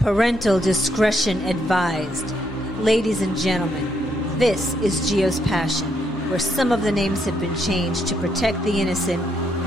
Parental discretion advised. Ladies and gentlemen, this is Gio's Passion, where some of the names have been changed to protect the innocent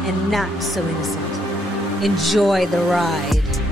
and not so innocent. Enjoy the ride.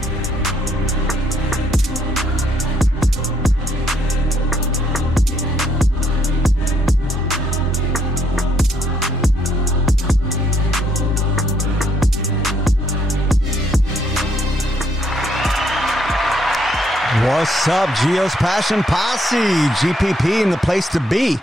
What's up, Gio's Passion Posse? GPP in the place to be.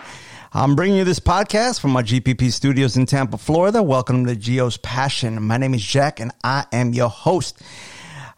I'm bringing you this podcast from my GPP studios in Tampa, Florida. Welcome to Gio's Passion. My name is Jack and I am your host.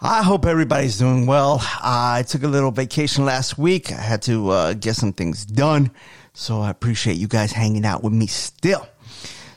I hope everybody's doing well. I took a little vacation last week. I had to uh, get some things done. So I appreciate you guys hanging out with me still.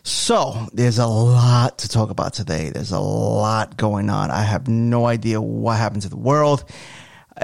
So there's a lot to talk about today. There's a lot going on. I have no idea what happened to the world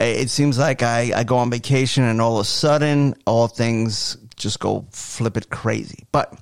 it seems like I, I go on vacation and all of a sudden all things just go flip it crazy. But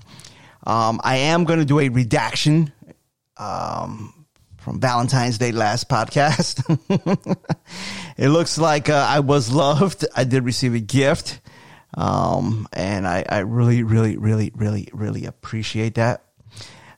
um, I am going to do a redaction um, from Valentine's Day last podcast. it looks like uh, I was loved. I did receive a gift. Um, and I, I really, really, really, really, really appreciate that.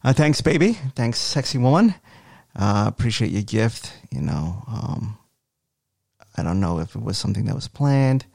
Uh, thanks, baby. Thanks, sexy woman. Uh, appreciate your gift. You know, um, I don't know if it was something that was planned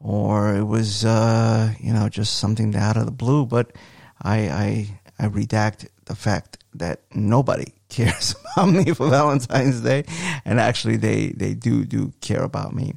or it was, uh, you know, just something out of the blue. But I, I, I redact the fact that nobody cares about me for Valentine's Day, and actually they they do do care about me.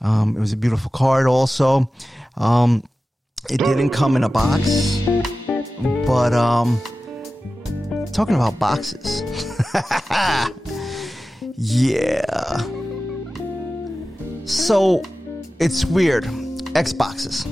Um, it was a beautiful card, also. Um, it didn't come in a box, but um, talking about boxes, yeah. So it's weird. Xboxes.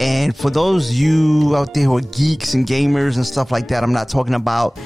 And for those you out there who are geeks and gamers and stuff like that, I'm not talking about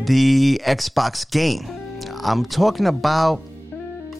the Xbox game. I'm talking about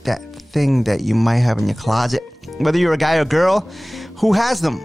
that thing that you might have in your closet. Whether you're a guy or girl who has them.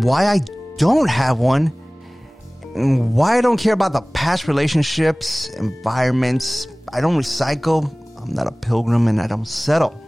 Why I don't have one. Why I don't care about the past relationships, environments. I don't recycle. I'm not a pilgrim and I don't settle.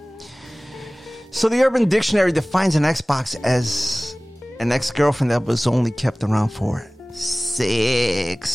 So the Urban Dictionary defines an Xbox as an ex girlfriend that was only kept around for six.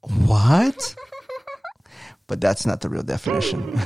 What? But that's not the real definition.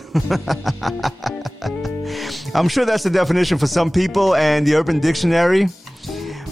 I'm sure that's the definition for some people and the Urban Dictionary.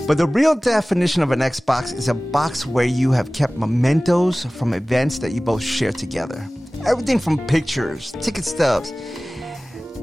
But the real definition of an Xbox is a box where you have kept mementos from events that you both share together. Everything from pictures, ticket stubs,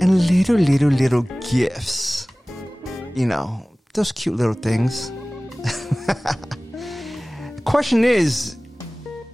and little, little, little gifts. You know, those cute little things. Question is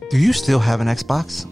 do you still have an Xbox?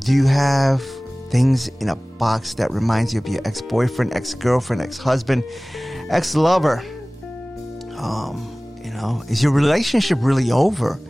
Do you have things in a box that reminds you of your ex boyfriend, ex girlfriend, ex husband, ex lover? Um, you know, is your relationship really over?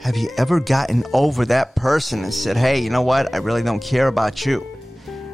Have you ever gotten over that person and said, hey, you know what? I really don't care about you?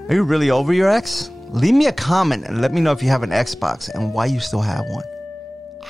Are you really over your ex? Leave me a comment and let me know if you have an Xbox and why you still have one.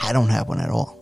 I don't have one at all.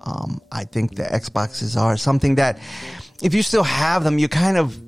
Um, I think the Xboxes are something that if you still have them, you're kind of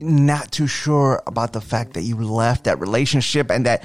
not too sure about the fact that you left that relationship and that,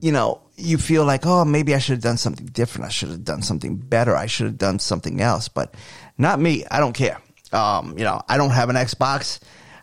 you know, you feel like, oh, maybe I should have done something different. I should have done something better. I should have done something else, but not me. I don't care. Um, you know, I don't have an Xbox.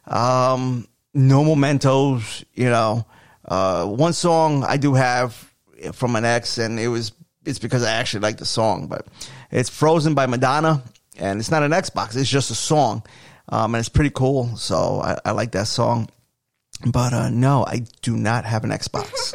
Um, no mementos, you know. Uh, one song I do have from an ex, and it was it's because I actually like the song, but it's "Frozen" by Madonna, and it's not an Xbox; it's just a song, um, and it's pretty cool. So I, I like that song. But uh, no, I do not have an Xbox.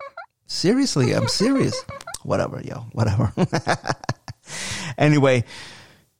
Seriously, I'm serious. Whatever, yo, whatever. anyway,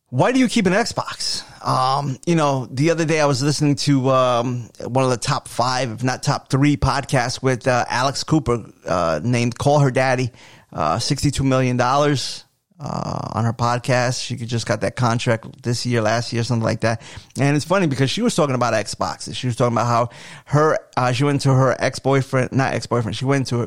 why do you keep an Xbox? Um, you know, the other day I was listening to um, one of the top five, if not top three, podcasts with uh, Alex Cooper uh, named "Call Her Daddy." Uh, Sixty-two million dollars. Uh, on her podcast. She just got that contract this year, last year, something like that. And it's funny because she was talking about Xboxes. She was talking about how her uh, she went to her ex boyfriend, not ex boyfriend. She went to her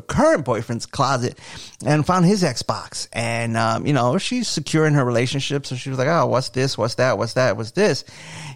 current boyfriend's closet and found his Xbox. And um, you know she's secure in her relationship, so she was like, "Oh, what's this? What's that? What's that? What's this?"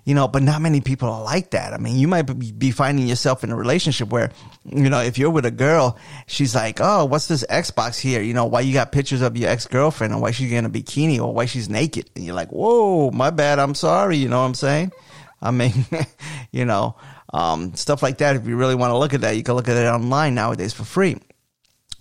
You know, but not many people are like that. I mean, you might be finding yourself in a relationship where, you know, if you're with a girl, she's like, "Oh, what's this Xbox here? You know, why you got pictures of your ex girlfriend and why she's in a bikini or why she's naked?" And you're like, "Whoa, my bad. I'm sorry." You know what I'm saying? I mean, you know, um, stuff like that. If you really want to look at that, you can look at it online nowadays for free.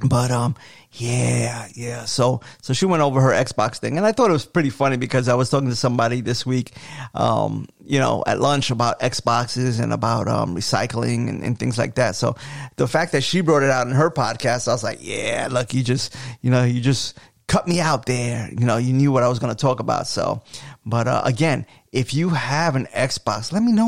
But um, yeah, yeah. So so she went over her Xbox thing, and I thought it was pretty funny because I was talking to somebody this week, um, you know, at lunch about Xboxes and about um, recycling and, and things like that. So the fact that she brought it out in her podcast, I was like, yeah, look, you just you know you just cut me out there. You know, you knew what I was going to talk about. So, but uh, again, if you have an Xbox, let me know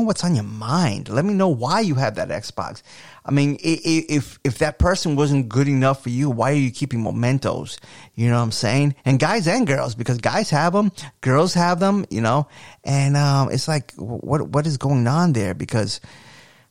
what's on your mind. Let me know why you have that Xbox. I mean, if if that person wasn't good enough for you, why are you keeping mementos? You know what I'm saying? And guys and girls, because guys have them, girls have them. You know, and um, it's like, what what is going on there? Because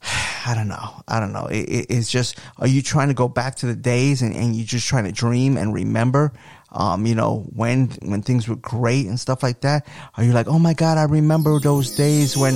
I don't know. I don't know. It, it, it's just, are you trying to go back to the days and, and you're just trying to dream and remember? Um, you know, when when things were great and stuff like that? Are you like, oh my god, I remember those days when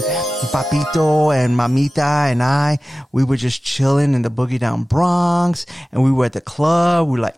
Papito and Mamita and I we were just chilling in the boogie down Bronx and we were at the club. We were like,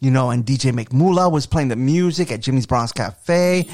you know, and DJ McMula was playing the music at Jimmy's Bronx Cafe.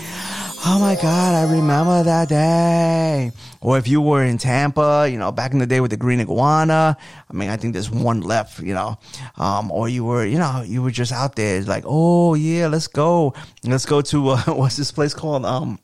Oh my God, I remember that day. Or if you were in Tampa, you know, back in the day with the green iguana. I mean, I think there's one left, you know. Um, or you were, you know, you were just out there. It's like, oh yeah, let's go. Let's go to, uh, what's this place called? Um,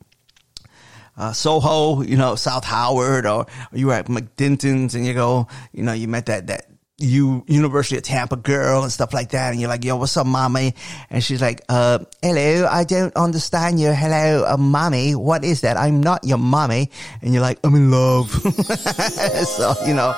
uh, Soho, you know, South Howard, or, or you were at MacDinton's and you go, you know, you met that, that, you University of Tampa girl and stuff like that, and you're like, "Yo, what's up, mommy?" And she's like, "Uh, hello, I don't understand you. Hello, uh, mommy. What is that? I'm not your mommy." And you're like, "I'm in love." so you know,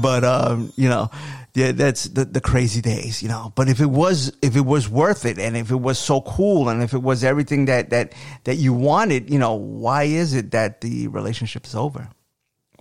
but um, you know, yeah, that's the, the crazy days, you know. But if it was if it was worth it, and if it was so cool, and if it was everything that that that you wanted, you know, why is it that the relationship is over?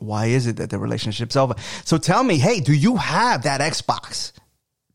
Why is it that the relationship's over? So tell me, hey, do you have that Xbox?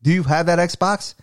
Do you have that Xbox?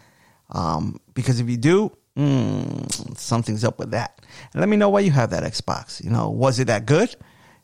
Um, because if you do, mm, something's up with that. And let me know why you have that Xbox. You know, was it that good?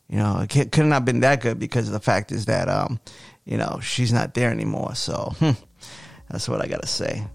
You know, it could not have been that good because the fact is that, um, you know, she's not there anymore. So hmm, that's what I got to say.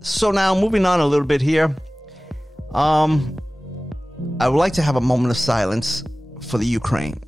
So now moving on a little bit here. Um, I would like to have a moment of silence for the Ukraine.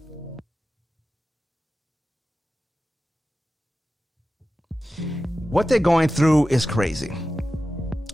What they're going through is crazy.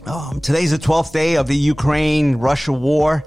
Um, today's the 12th day of the Ukraine Russia war,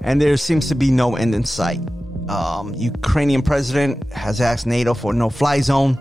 and there seems to be no end in sight. Um, Ukrainian president has asked NATO for no fly zone,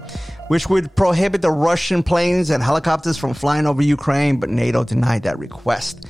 which would prohibit the Russian planes and helicopters from flying over Ukraine, but NATO denied that request.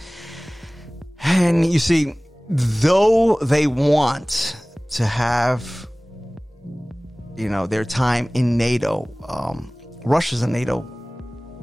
And you see, though they want to have, you know, their time in NATO. Um, Russia's a NATO,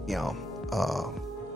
you know, uh,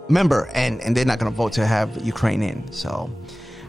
member, and and they're not going to vote to have Ukraine in. So,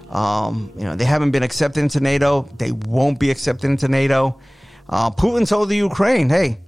um, you know, they haven't been accepted into NATO. They won't be accepted into NATO. Uh, Putin told the Ukraine, "Hey,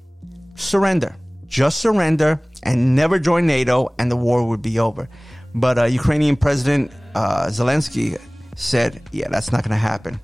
surrender, just surrender, and never join NATO, and the war would be over." But uh, Ukrainian President uh, Zelensky said, "Yeah, that's not going to happen."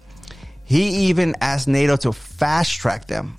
He even asked NATO to fast track them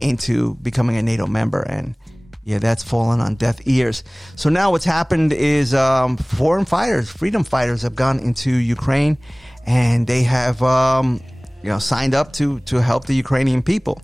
into becoming a NATO member. And yeah, that's fallen on deaf ears. So now what's happened is um, foreign fighters, freedom fighters, have gone into Ukraine and they have um, you know signed up to to help the Ukrainian people.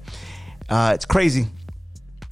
Uh, it's crazy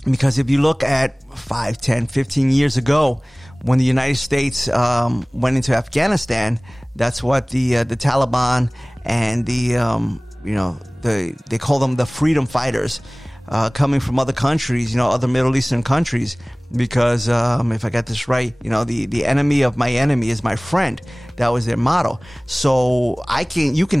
because if you look at 5, 10, 15 years ago, when the United States um, went into Afghanistan, that's what the uh, the Taliban and the um, you know the they call them the freedom fighters. uh, coming from other countries, you know, other Middle Eastern countries, because um, if I got this right, you know, the, the enemy of my enemy is my friend. That was their motto. So I can, you can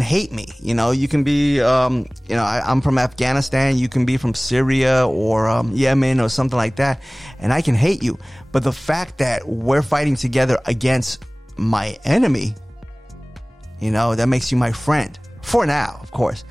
hate me, you know, you can be, um, you know, I, am from Afghanistan, you can be from Syria or um, Yemen or something like that, and I can hate you. But the fact that we're fighting together against my enemy, you know, that makes you my friend for now, of course.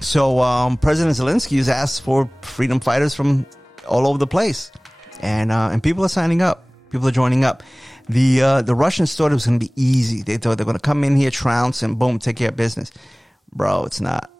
So um, President Zelensky has asked for freedom fighters from all over the place, and uh, and people are signing up. People are joining up. The uh, the Russians thought it was going to be easy. They thought they're going to come in here, trounce, and boom, take care of business. Bro, it's not.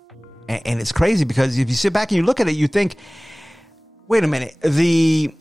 And, and it's crazy because if you sit back and you look at it, you think, wait a minute, the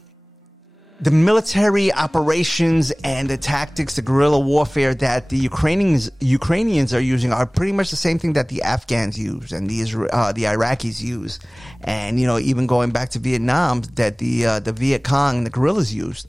the military operations and the tactics, the guerrilla warfare that the Ukrainians Ukrainians are using are pretty much the same thing that the Afghans use and the uh, the Iraqis use, and you know even going back to Vietnam that the uh, the Viet Cong and the guerrillas used.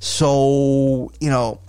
So you know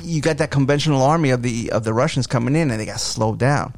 you got that conventional army of the of the Russians coming in and they got slowed down.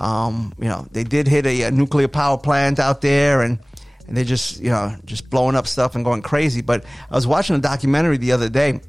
Um, you know they did hit a, a nuclear power plant out there and and they're just you know just blowing up stuff and going crazy. But I was watching a documentary the other day,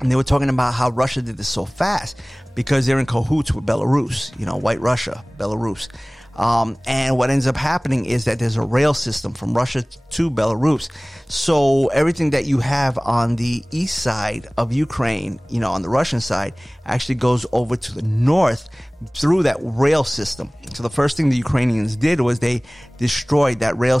and they were talking about how Russia did this so fast because they're in cahoots with Belarus, you know, White Russia, Belarus. Um, and what ends up happening is that there's a rail system from Russia to Belarus. So everything that you have on the east side of Ukraine, you know, on the Russian side, actually goes over to the north through that rail system. So the first thing the Ukrainians did was they destroyed that rail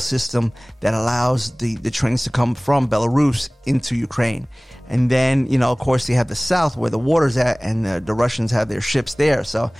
system that allows the, the trains to come from Belarus into Ukraine. And then, you know, of course, they have the south where the water's at, and the, the Russians have their ships there. So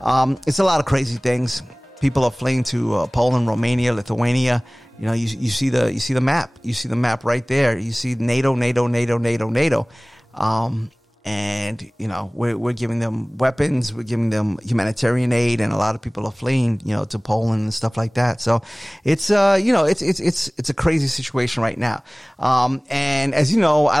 um, it's a lot of crazy things people are fleeing to uh, Poland, Romania, Lithuania. You know, you, you see the you see the map. You see the map right there. You see NATO, NATO, NATO, NATO, NATO. Um, and you know we're, we're giving them weapons we're giving them humanitarian aid and a lot of people are fleeing you know to poland and stuff like that so it's uh you know it's it's it's it's a crazy situation right now um and as you know i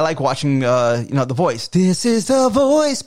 like watching uh you know the voice this is the voice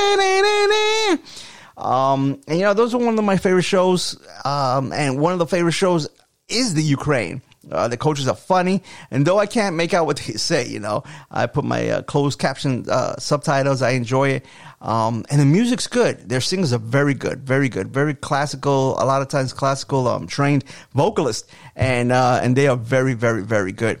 um, and you know, those are one of my favorite shows. Um, and one of the favorite shows is the Ukraine. Uh, the coaches are funny, and though I can't make out what they say, you know, I put my uh, closed caption uh, subtitles. I enjoy it, um, and the music's good. Their singers are very good, very good, very classical. A lot of times, classical um, trained vocalists, and uh, and they are very, very, very good.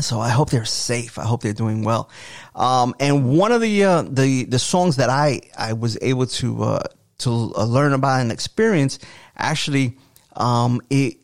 So I hope they're safe. I hope they're doing well. Um, and one of the uh, the the songs that I I was able to uh, to uh, learn about and experience actually um, it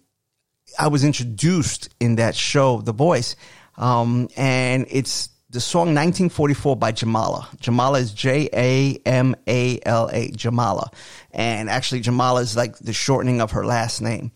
I was introduced in that show, The Voice, um, and it's the song 1944 by Jamala. Jamala is J A M A L A, Jamala. And actually, Jamala is like the shortening of her last name.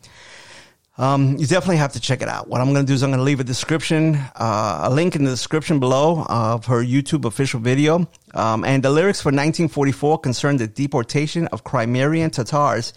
Um, you definitely have to check it out. What I'm going to do is I'm going to leave a description, uh, a link in the description below of her YouTube official video. Um, and the lyrics for 1944 concern the deportation of Crimean Tatars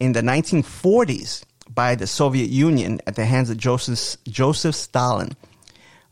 in the 1940s by the Soviet Union at the hands of Joseph, Joseph Stalin.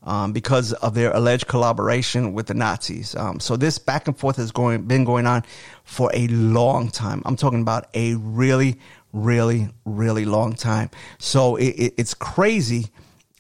Um, because of their alleged collaboration with the Nazis. Um, so this back and forth has going, been going on for a long time. I'm talking about a really, really, really long time. So it, it, it's crazy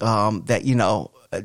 um, that, you know, uh,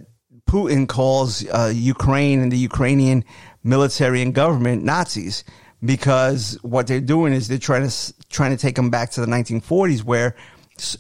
Putin calls uh, Ukraine and the Ukrainian military and government Nazis because what they're doing is they're trying to trying to take them back to the 1940s where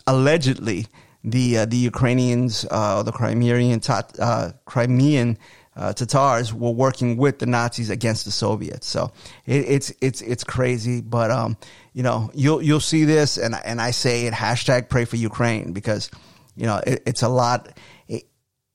allegedly the uh, the Ukrainians uh, the Crimean uh, Crimean uh, Tatars were working with the Nazis against the Soviets. So it, it's it's it's crazy, but um, you know you'll you'll see this, and and I say it hashtag pray for Ukraine because you know it, it's a lot. It,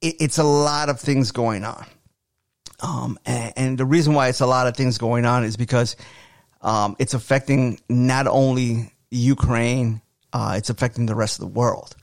it's a lot of things going on, um, and, and, the reason why it's a lot of things going on is because um, it's affecting not only Ukraine, uh, it's affecting the rest of the world.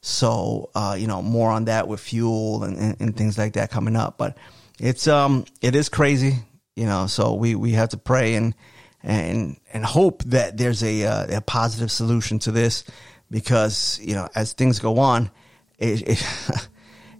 So, uh, you know, more on that with fuel and, and, and, things like that coming up. But it's, um, it is crazy, you know, so we, we have to pray and, and, and hope that there's a, uh, a positive solution to this because, you know, as things go on, it, it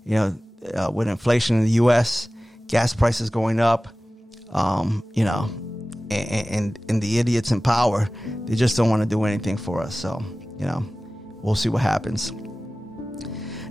you know, uh, with inflation in the U.S., gas prices going up, um, you know, and, and, and the idiots in power, they just don't want to do anything for us. So, you know, we'll see what happens.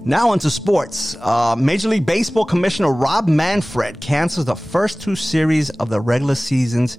Now onto sports. Uh, Major League Baseball Commissioner Rob Manfred cancels the first two series of the regular seasons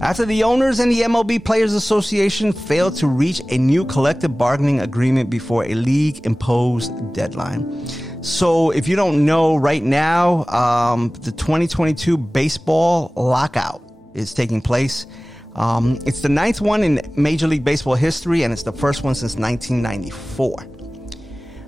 after the owners and the MLB Players Association failed to reach a new collective bargaining agreement before a league imposed deadline. So, if you don't know right now, um, the 2022 baseball lockout is taking place. Um, it's the ninth one in Major League Baseball history, and it's the first one since 1994.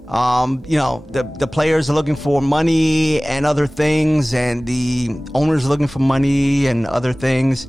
Um, you know, the, the players are looking for money and other things, and the owners are looking for money and other things.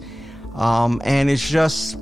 Um, and it's just,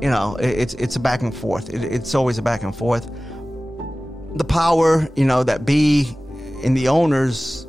you know, it, it's it's a back and forth. It, it's always a back and forth. The power, you know, that be in the owners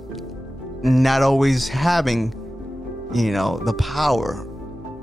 not always having, you know, the power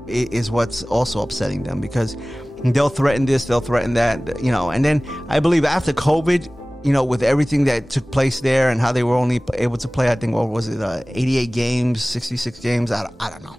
is what's also upsetting them because they'll threaten this, they'll threaten that, you know. And then I believe after COVID, you know, with everything that took place there and how they were only able to play, I think, what was it, uh, 88 games, 66 games? I, I don't know.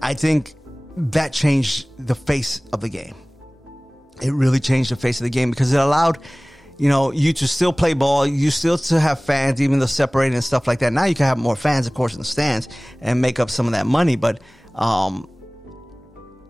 I think that changed the face of the game. It really changed the face of the game because it allowed, you know, you to still play ball, you still to have fans, even though separated and stuff like that. Now you can have more fans, of course, in the stands and make up some of that money. But um,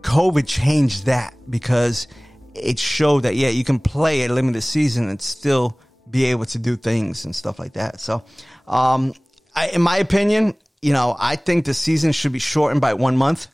COVID changed that because it showed that yeah, you can play a limited season and still be able to do things and stuff like that. So, um, I, in my opinion, you know, I think the season should be shortened by one month,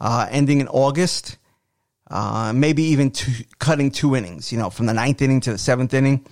uh, ending in August. Uh, maybe even two, cutting two innings, you know, from the ninth inning to the seventh inning.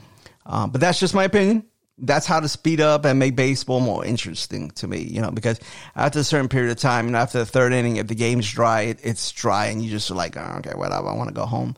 Uh, but that's just my opinion. That's how to speed up and make baseball more interesting to me, you know, because after a certain period of time, and after the third inning, if the game's dry, it, it's dry, and you just are like, oh, okay, whatever, I want to go home.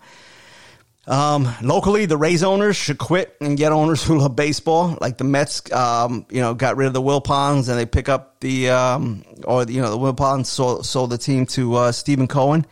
Um, locally, the Rays owners should quit and get owners who love baseball. Like the Mets, um, you know, got rid of the Wilpons and they pick up the, um, or, you know, the Wilpons sold, sold the team to, uh, Steven Cohen.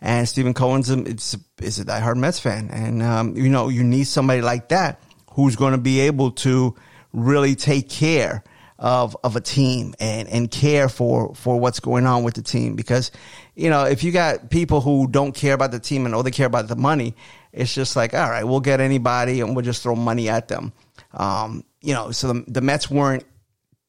And Steven Cohen's a, it's, is a diehard Mets fan. And, um, you know, you need somebody like that who's going to be able to really take care of, of a team and, and care for, for what's going on with the team. Because, you know, if you got people who don't care about the team and all they care about the money, it's just like, all right, we'll get anybody and we'll just throw money at them. Um, you know, so the, the Mets weren't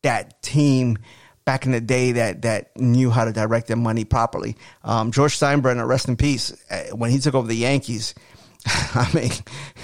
that team back in the day that that knew how to direct their money properly. Um, George Steinbrenner, rest in peace, uh, when he took over the Yankees. I mean,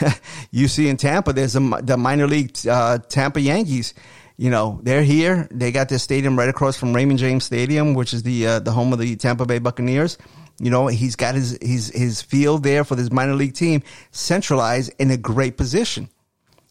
you see in Tampa, there's a, the minor league uh, Tampa Yankees. You know, they're here. They got their stadium right across from Raymond James Stadium, which is the uh, the home of the Tampa Bay Buccaneers. You know, he's got his, his, his field there for this minor league team centralized in a great position.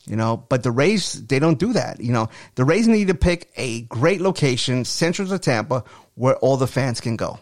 You know, but the Rays, they don't do that. You know, the Rays need to pick a great location central to Tampa where all the fans can go.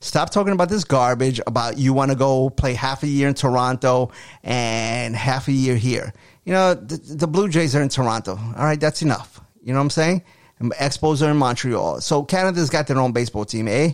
Stop talking about this garbage about you want to go play half a year in Toronto and half a year here. You know, the, the Blue Jays are in Toronto. All right, that's enough. You know what I'm saying? Expos are in Montreal. So Canada's got their own baseball team, eh?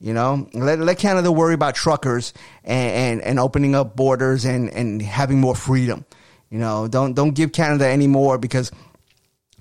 You know, let, let Canada worry about truckers and, and, and opening up borders and, and having more freedom. You know, don't don't give Canada any more because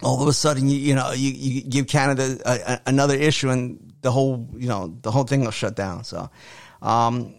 all of a sudden you you know you, you give Canada a, a, another issue and the whole you know the whole thing will shut down. So, um,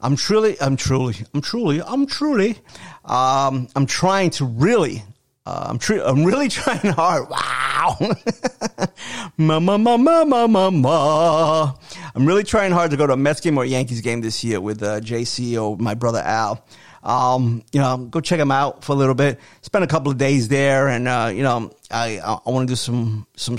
I'm truly, I'm truly, I'm truly, I'm truly, um, I'm trying to really uh, I'm tr- I'm really trying hard. Wow. ma, ma, ma, ma, ma, ma, ma. I'm really trying hard to go to a Mets game or a Yankees game this year with uh, JC or my brother Al. Um, you know, go check him out for a little bit. Spend a couple of days there, and uh, you know, I I want to do some some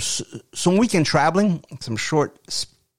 some weekend traveling, some short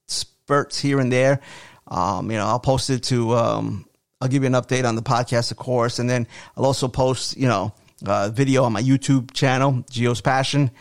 spurts here and there. Um, you know, I'll post it to. Um, I'll give you an update on the podcast, of course, and then I'll also post. You know uh, video on my YouTube channel, Gio's Passion.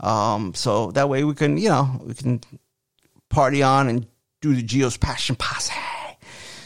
Um, so that way we can, you know, we can party on and do the Gio's Passion posse.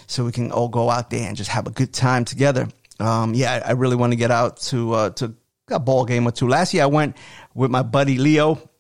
So we can all go out there and just have a good time together. Um, yeah, I, really want to get out to uh, to a ball game or two. Last year I went with my buddy Leo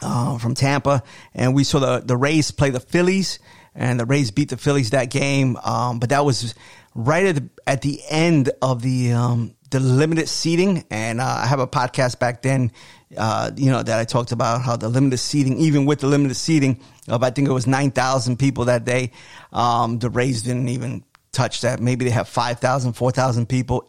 uh, from Tampa, and we saw the the Rays play the Phillies, and the Rays beat the Phillies that game. Um, but that was right at the, at the end of the um, the limited seating, and uh, I have a podcast back then, uh, you know, that I talked about how the limited seating, even with the limited seating of I think it was nine thousand people that day, um, the Rays didn't even touch that. Maybe they have 5,000, 4,000 people,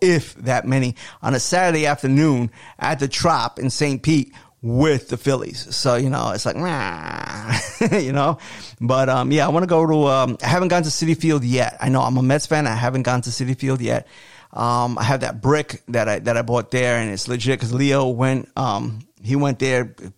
if that many, on a Saturday afternoon at the Trop in St. Pete with the Phillies. So, you know, it's like, you know, but, um, yeah, I want to go to, um, I haven't gone to Citi Field yet. I know I'm a Mets fan. I haven't gone to Citi Field yet. Um, I have that brick that I, that I bought there and it's legit because Leo went, um, he went there a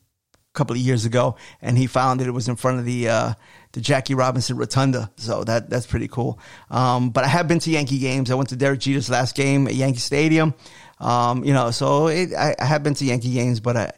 couple of years ago and he found that it was in front of the, uh, the Jackie Robinson Rotunda. So that that's pretty cool. Um, but I have been to Yankee games. I went to Derek Jeter's last game at Yankee Stadium. Um, you know, so it, I, I, have been to Yankee games, but I,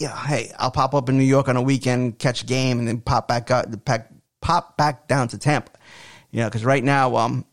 know, hey, I'll pop up in New York on a weekend, catch a game, and then pop back up, pop back down to Tampa. You know, because right now, um,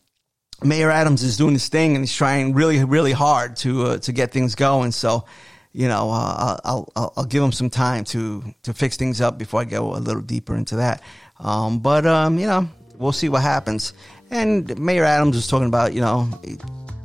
Mayor Adams is doing his thing and he's trying really, really hard to uh, to get things going. So, you know, uh, I'll, I'll I'll give him some time to to fix things up before I go a little deeper into that. Um, but um, you know, we'll see what happens. And Mayor Adams was talking about, you know, he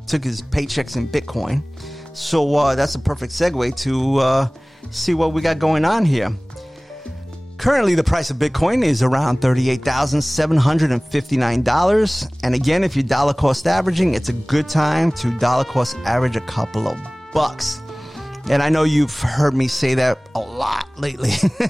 took his paychecks in Bitcoin. So uh, that's a perfect segue to uh, see what we got going on here. Currently, the price of Bitcoin is around $38,759. And again, if you're dollar cost averaging, it's a good time to dollar cost average a couple of bucks. And I know you've heard me say that a lot lately.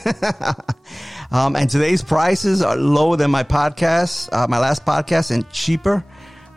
Um, and today's prices are lower than my podcast, uh, my last podcast, and cheaper.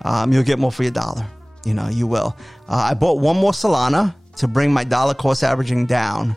Um, you'll get more for your dollar. You know, you will. Uh, I bought one more Solana to bring my dollar cost averaging down,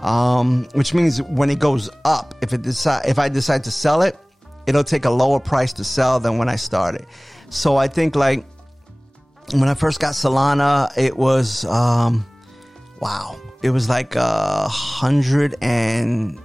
um, which means when it goes up, if it decide, if I decide to sell it, it'll take a lower price to sell than when I started. So I think like when I first got Solana, it was um, wow, it was like a hundred and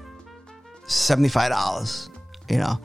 $75, you know,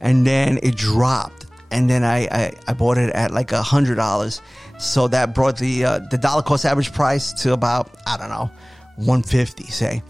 and then it dropped. And then I, I, I bought it at like a hundred dollars. So that brought the, uh, the dollar cost average price to about, I don't know, 150 say.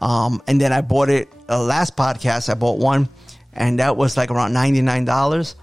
Um, and then I bought it uh, last podcast. I bought one and that was like around $99.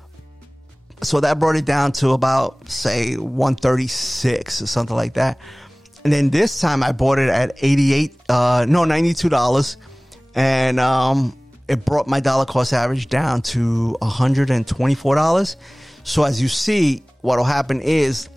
So that brought it down to about say 136 or something like that. And then this time I bought it at 88, uh, no, $92 and um, it brought my dollar cost average down to $124. So as you see, what will happen is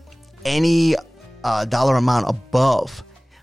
any uh, dollar amount above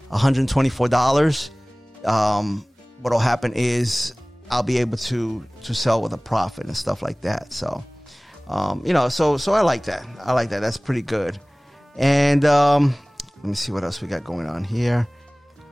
$124, um, what will happen is I'll be able to to sell with a profit and stuff like that. So, um, you know, so so I like that. I like that. That's pretty good. And um, let me see what else we got going on here.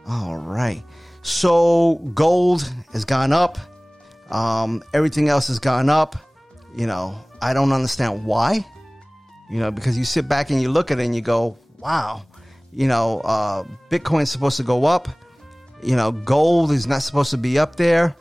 All right. So gold has gone up. Um, everything else has gone up. You know, I don't understand why. You know, because you sit back and you look at it and you go, wow, you know, uh, Bitcoin's supposed to go up. You know, gold is not supposed to be up there.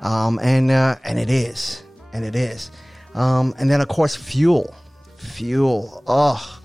Um, and, uh, and it is. And it is. Um, and then, of course, fuel. Fuel. Oh,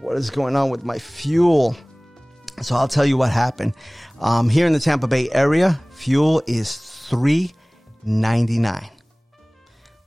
what is going on with my fuel? So I'll tell you what happened. Um, here in the Tampa Bay area, fuel is three ninety nine.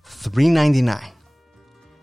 Three ninety nine,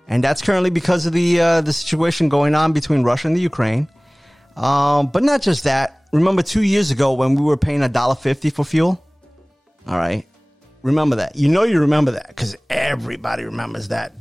and that's currently because of the uh, the situation going on between Russia and the Ukraine. Um, but not just that. Remember two years ago when we were paying a dollar fifty for fuel? All right, remember that. You know you remember that because everybody remembers that.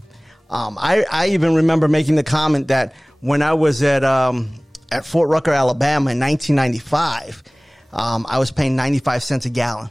Um, I I even remember making the comment that when I was at um, at Fort Rucker, Alabama in 1995 um, I was paying 95 cents a gallon.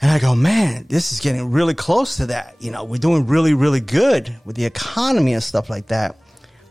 And I go, man, this is getting really close to that. You know, we're doing really, really good with the economy and stuff like that.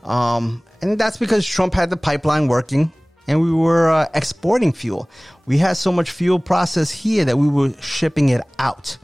Um, and that's because Trump had the pipeline working and we were uh, exporting fuel. We had so much fuel processed here that we were shipping it out.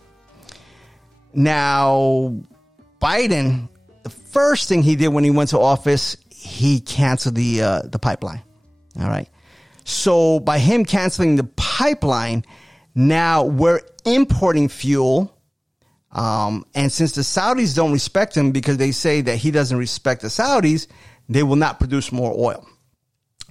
Now, Biden, the first thing he did when he went to office, he canceled the uh, the pipeline. All right. So by him canceling the pipeline, now we're importing fuel. Um, and since the Saudis don't respect him because they say that he doesn't respect the Saudis, they will not produce more oil.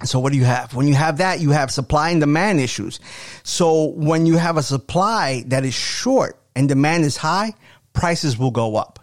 So what do you have? When you have that, you have supply and demand issues. So when you have a supply that is short and demand is high, prices will go up.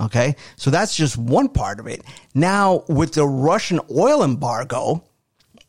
Okay. So that's just one part of it. Now with the Russian oil embargo,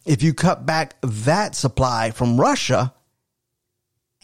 if you cut back that supply from Russia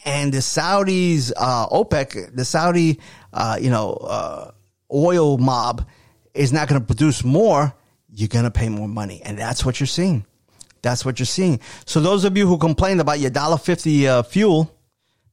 and the Saudis, uh, OPEC, the Saudi, uh, you know, uh, oil mob is not going to produce more, you're going to pay more money. And that's what you're seeing. That's what you're seeing. So those of you who complained about your dollar fifty uh, fuel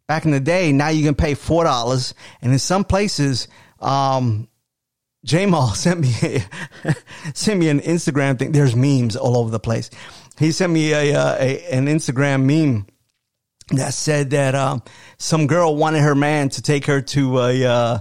back in the day, now you can pay four dollars, and in some places, um, Jamal sent me sent me an Instagram thing. There's memes all over the place. He sent me a, uh, a an Instagram meme that said that um, some girl wanted her man to take her to a uh,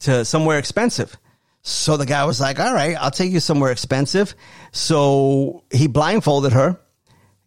to somewhere expensive. So the guy was like, "All right, I'll take you somewhere expensive." So he blindfolded her.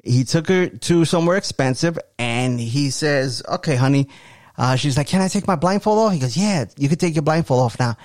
He took her to somewhere expensive, and he says, "Okay, honey." Uh, she's like, "Can I take my blindfold off?" He goes, "Yeah, you can take your blindfold off now."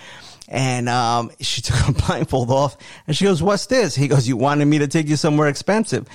And um, she took her blindfold off, and she goes, "What's this?" He goes, "You wanted me to take you somewhere expensive,"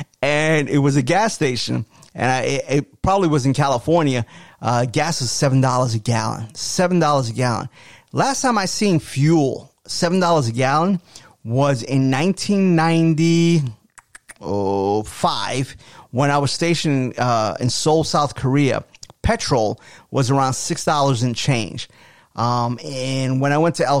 and it was a gas station and I, it, it, probably was in California. Uh, gas is seven dollars a gallon. Seven dollars a gallon. Last time I seen fuel seven dollars a gallon was in 1995 when I was stationed uh, in Seoul, South Korea. Petrol was around six dollars and change. Um, and when I went to El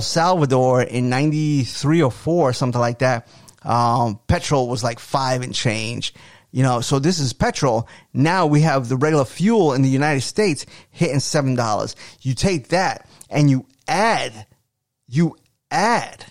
Salvador in 93 or 4, something like that, um, petrol was like five and change. You know, so this is petrol. Now we have the regular fuel in the United States hitting $7. You take that and you add, you add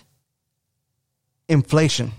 inflation.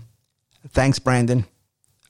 Thanks, Brandon.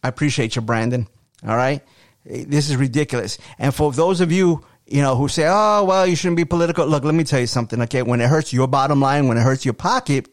I appreciate you, Brandon. All right. This is ridiculous. And for those of you, you know, who say, oh, well, you shouldn't be political. Look, let me tell you something. Okay. When it hurts your bottom line, when it hurts your pocket,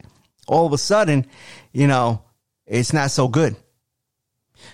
all of a sudden, you know, it's not so good.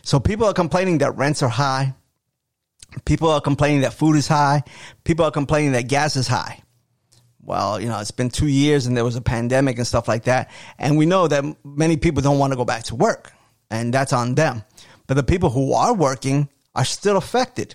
So people are complaining that rents are high. People are complaining that food is high. People are complaining that gas is high. Well, you know, it's been two years and there was a pandemic and stuff like that. And we know that many people don't want to go back to work and that's on them. But the people who are working are still affected.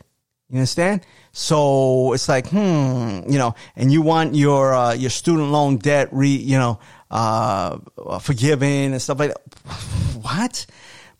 You understand? So it's like, hmm, you know, and you want your, uh, your student loan debt re, you know, uh, forgiven and stuff like that. What?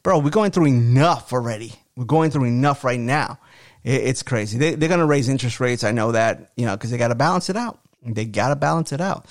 Bro, we're going through enough already. We're going through enough right now. it's crazy. They, they're going to raise interest rates. I know that, you know, because they got to balance it out. They got to balance it out.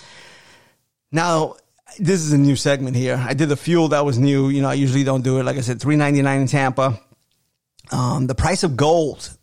Now, this is a new segment here. I did the fuel that was new. You know, I usually don't do it. Like I said, three ninety nine in Tampa. Um, the price of gold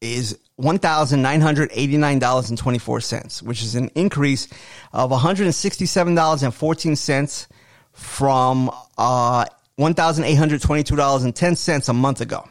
is one thousand nine hundred eighty nine dollars and twenty four cents, which is an increase of one hundred and sixty seven dollars and fourteen cents from uh, $1,822.10 a month ago.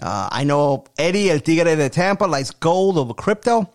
Uh, I know Eddie El Tigre de Tampa likes gold over crypto.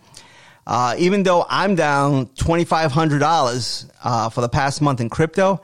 Uh, even though I'm down $2,500 uh, for the past month in crypto,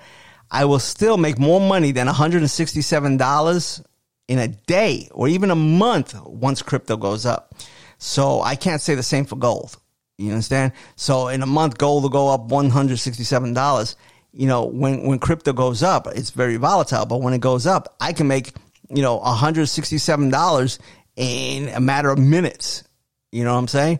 I will still make more money than $167 in a day or even a month once crypto goes up. So I can't say the same for gold. You understand? So in a month, gold will go up $167 you know, when, when crypto goes up, it's very volatile. But when it goes up, I can make, you know, $167 in a matter of minutes. You know what I'm saying?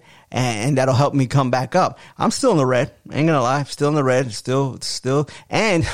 And, that'll help me come back up. I'm still in the red. Ain't gonna lie. Still in the red. Still, still. And,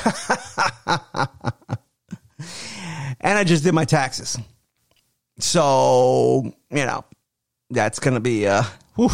and I just did my taxes. So, you know, that's gonna be, uh, whew,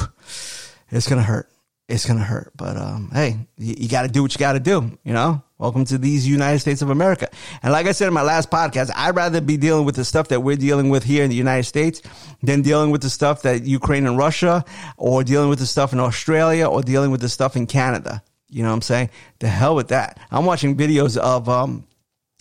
it's gonna hurt it's gonna hurt. But um, hey, you, you got to do what you got to do. You know, welcome to these United States of America. And like I said in my last podcast, I'd rather be dealing with the stuff that we're dealing with here in the United States than dealing with the stuff that Ukraine and Russia, or dealing with the stuff in Australia, or dealing with the stuff in Canada. You know what I'm saying? The hell with that. I'm watching videos of um,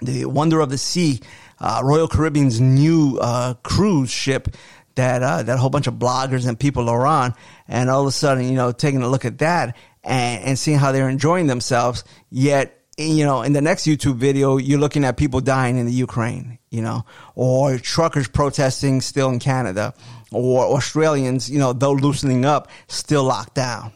the Wonder of the Sea, uh, Royal Caribbean's new uh, cruise ship that uh, that whole bunch of bloggers and people are on, and all of a sudden, you know, taking a look at that and, and seeing how they're enjoying themselves. Yet, you know, in the next YouTube video, you're looking at people dying in the Ukraine, you know, or truckers protesting still in Canada, or Australians, you know, though loosening up, still locked down.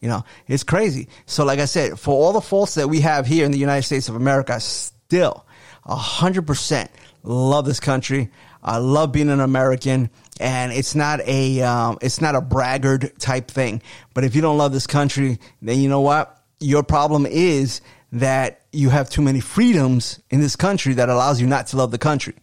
You know, it's crazy. So, like I said, for all the faults that we have here in the United States of America, still a hundred percent love this country. I love being an American and it's not a um, it's not a braggart type thing. But if you don't love this country, then you know what your problem is that you have too many freedoms in this country that allows you not to love the country.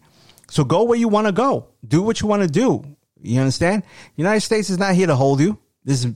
So go where you want to go. Do what you want to do. You understand? United States is not here to hold you. There's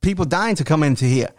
people dying to come into here.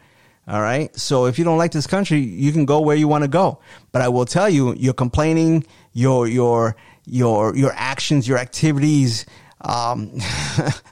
All right. So if you don't like this country, you can go where you want to go. But I will tell you, you're complaining, your your your your actions, your activities, um,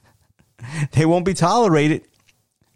they won't be tolerated.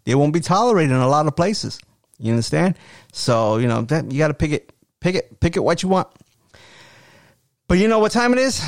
They won't be tolerated in a lot of places. You understand? So you know that you got to pick it, pick it, pick it what you want. But you know what time it is?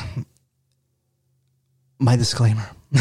My disclaimer.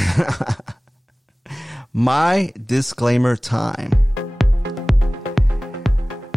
My disclaimer time.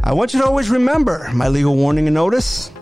I want you to always remember my legal warning and notice.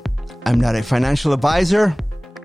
I'm not a financial advisor.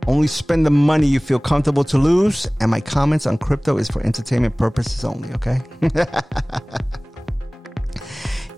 Only spend the money you feel comfortable to lose, and my comments on crypto is for entertainment purposes only, okay?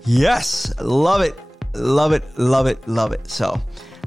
yes, love it. Love it, love it, love it. So,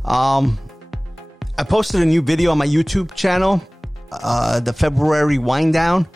um, I posted a new video on my YouTube channel, uh, the February Whine Down,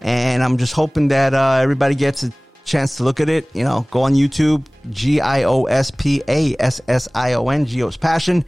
and I'm just hoping that uh, everybody gets a chance to look at it. You know, go on YouTube, G I O S P A S S I O N, Gio's Passion.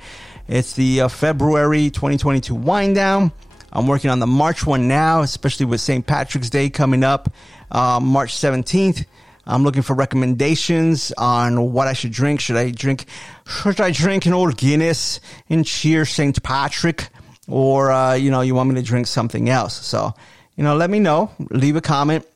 It's the uh, February 2022 Whine Down. I'm working on the March one now, especially with St. Patrick's Day coming up, uh, March 17th. I'm looking for recommendations on what I should drink. Should I drink? Should I drink an old Guinness and cheer St. Patrick, or uh, you know, you want me to drink something else? So, you know, let me know. Leave a comment.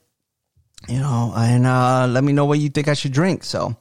You know, and uh, let me know what you think I should drink. So,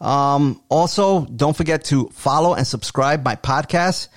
um, also, don't forget to follow and subscribe my podcast,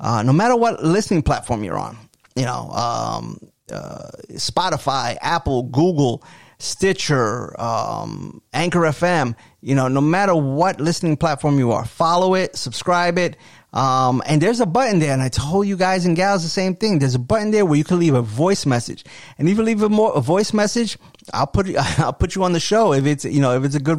uh, no matter what listening platform you're on. You know, um, uh, Spotify, Apple, Google, Stitcher, um, Anchor FM. You know, no matter what listening platform you are, follow it, subscribe it. Um, and there's a button there, and I told you guys and gals the same thing. There's a button there where you can leave a voice message, and if you leave a, more, a voice message, I'll put I'll put you on the show if it's you know if it's a good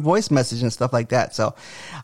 voice message and stuff like that. So,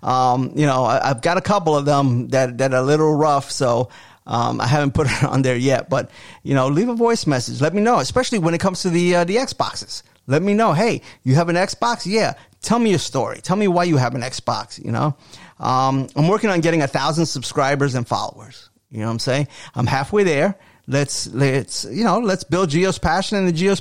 um, you know, I, have got a couple of them that that are a little rough. So. Um, I haven't put it on there yet, but you know, leave a voice message. Let me know, especially when it comes to the uh, the Xboxes. Let me know. Hey, you have an Xbox? Yeah. Tell me your story. Tell me why you have an Xbox. You know, um, I'm working on getting a thousand subscribers and followers. You know what I'm saying? I'm halfway there. Let's let's you know let's build Gio's passion and the Gio's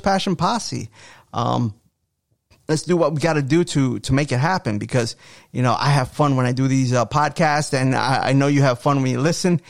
passion posse. Um, let's do what we got to do to to make it happen because you know I have fun when I do these uh, podcasts and I, I, know you have fun when you listen.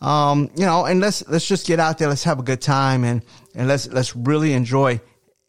Um, you know, and let's let's just get out there. Let's have a good time and and let's let's really enjoy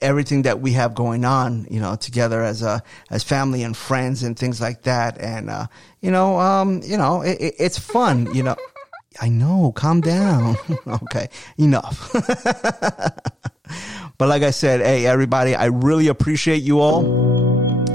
everything that we have going on, you know, together as a as family and friends and things like that. And uh, you know, um, you know, it, it, it's fun. You know, I know. Calm down. okay, enough. but like I said, hey, everybody, I really appreciate you all,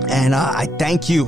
and uh, I thank you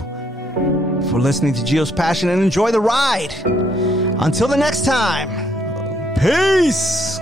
for listening to Gio's Passion and enjoy the ride. Until the next time, peace.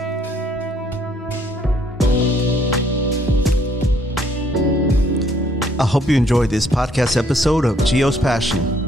I hope you enjoyed this podcast episode of Gio's Passion.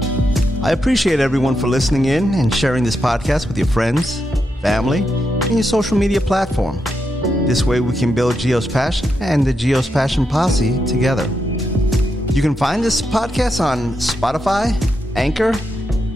I appreciate everyone for listening in and sharing this podcast with your friends, family, and your social media platform. This way we can build Gio's Passion and the Gio's Passion Posse together. You can find this podcast on Spotify, Anchor,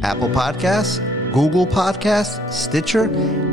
Apple Podcasts, Google Podcasts, Stitcher,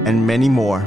and many more.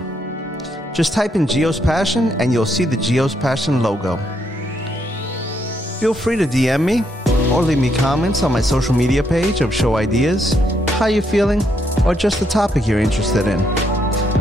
Just type in Gio's Passion and you'll see the Gio's Passion logo. Feel free to DM me or leave me comments on my social media page of show ideas, how you're feeling, or just the topic you're interested in.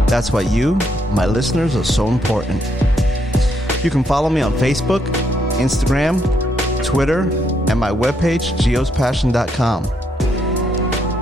That's why you, my listeners, are so important. You can follow me on Facebook, Instagram, Twitter, and my webpage, giospassion.com.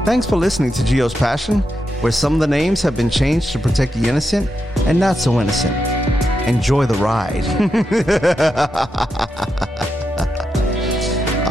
Thanks for listening to Gio's Passion, where some of the names have been changed to protect the innocent and not so innocent. Enjoy the ride.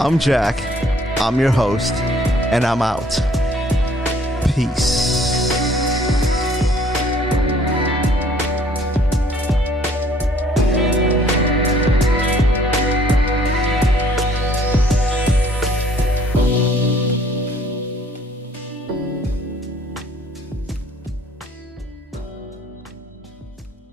I'm Jack. I'm your host, and I'm out. Peace.